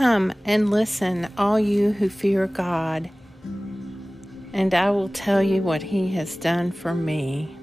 Come and listen, all you who fear God, and I will tell you what He has done for me.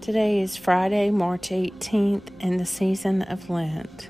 Today is Friday, March 18th, in the season of Lent.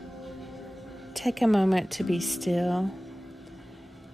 Take a moment to be still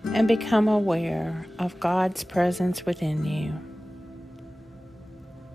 and become aware of God's presence within you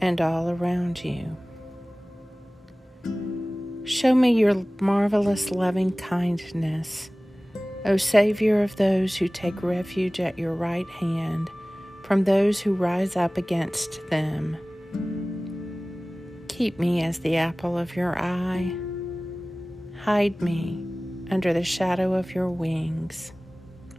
and all around you. Show me your marvelous loving kindness, O Savior of those who take refuge at your right hand from those who rise up against them. Keep me as the apple of your eye. Hide me under the shadow of your wings.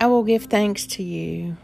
I will give thanks to you,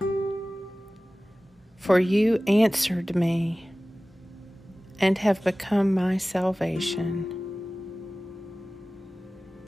for you answered me and have become my salvation.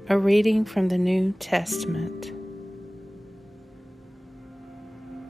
A reading from the New Testament.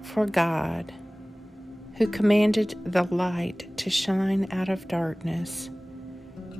For God, who commanded the light to shine out of darkness,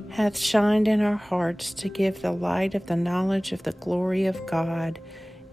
hath shined in our hearts to give the light of the knowledge of the glory of God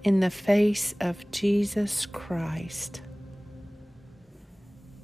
in the face of Jesus Christ.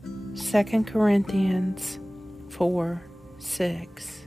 2 Corinthians 4 6.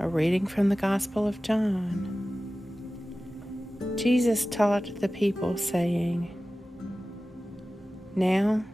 A reading from the Gospel of John. Jesus taught the people, saying, Now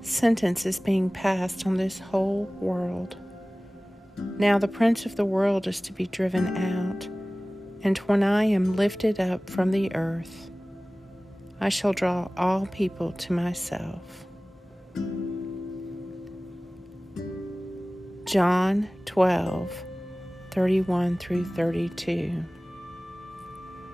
sentence is being passed on this whole world. Now the prince of the world is to be driven out, and when I am lifted up from the earth, I shall draw all people to myself. John 12, 31 through 32.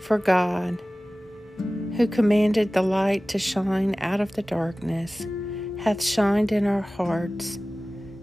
For God, who commanded the light to shine out of the darkness, hath shined in our hearts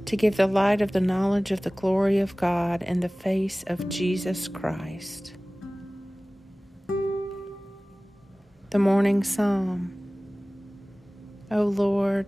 to give the light of the knowledge of the glory of God in the face of Jesus Christ. The Morning Psalm. O Lord,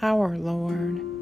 our Lord,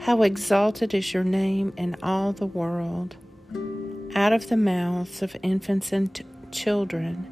how exalted is your name in all the world. Out of the mouths of infants and t- children,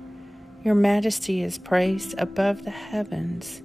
your majesty is praised above the heavens.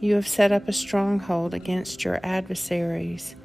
You have set up a stronghold against your adversaries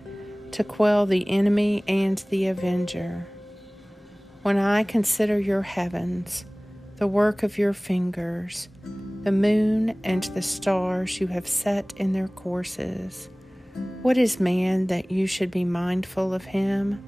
to quell the enemy and the avenger. When I consider your heavens, the work of your fingers, the moon and the stars you have set in their courses, what is man that you should be mindful of him?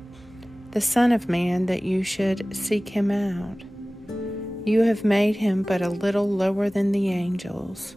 The Son of Man that you should seek him out? You have made him but a little lower than the angels.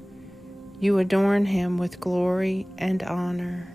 You adorn him with glory and honor.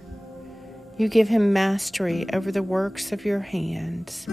You give him mastery over the works of your hands.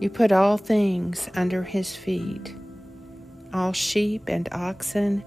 You put all things under his feet all sheep and oxen,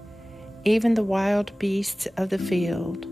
even the wild beasts of the field,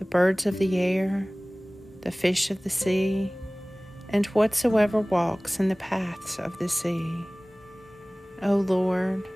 the birds of the air, the fish of the sea, and whatsoever walks in the paths of the sea. O Lord,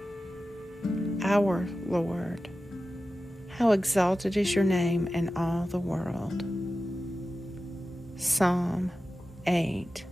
our Lord, how exalted is your name in all the world. Psalm 8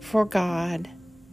For God,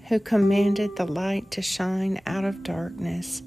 who commanded the light to shine out of darkness,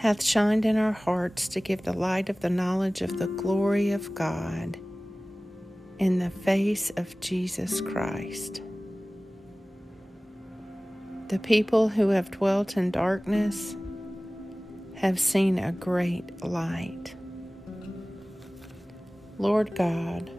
hath shined in our hearts to give the light of the knowledge of the glory of God in the face of Jesus Christ. The people who have dwelt in darkness have seen a great light. Lord God,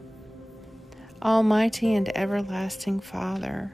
Almighty and everlasting Father,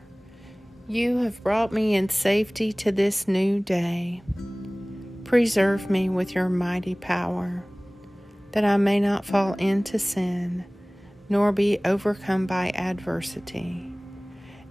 you have brought me in safety to this new day. Preserve me with your mighty power, that I may not fall into sin, nor be overcome by adversity.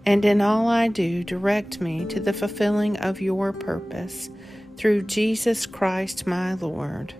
And in all I do, direct me to the fulfilling of your purpose through Jesus Christ my Lord.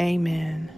Amen.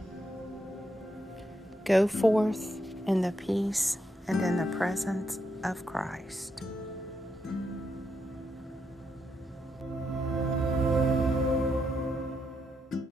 Go forth in the peace and in the presence of Christ.